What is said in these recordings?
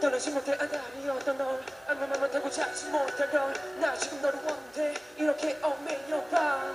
떠나지 못해 아다리였던 널 아무 말 못하고 찾지 못할 걸나 지금 너를 원해 이렇게 얽매여봐.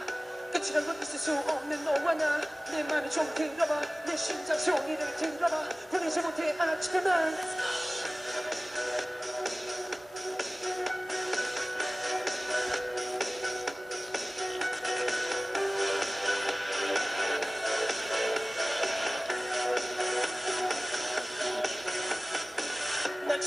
끝이란 건 있을 수 없는 너와 나내 맘을 좀 들어봐. 내 심장 소리를 들어봐. 보내지 못해. 아직도 난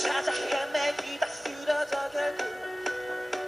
찾아 헤매기다 쓰러져 결국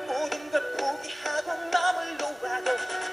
모든 걸 포기하고 맘을 놓아도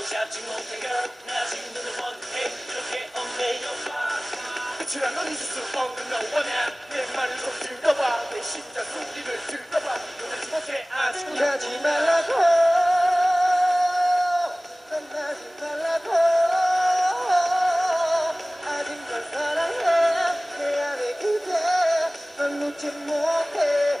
널 놓지 못해.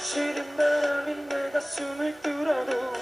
시린 바람이 내 가슴을 뚫어도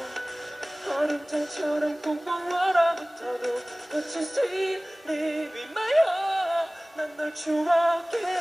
얼음장처럼 꽁꽁 얼어붙어도 But you in my heart 난널 추억해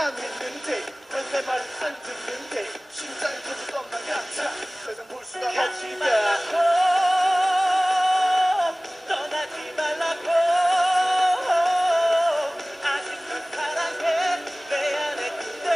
안 했는데 왜내 말을 안 듣는데 심장이 터질 것만 같아. 더 이상 볼 수가 없지 말라고 떠나지 말라고. 아직 널 사랑해 내 안에 그대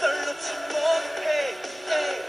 널 놓지 못해. 에이,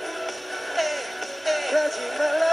에이, 에이. 가지 말라고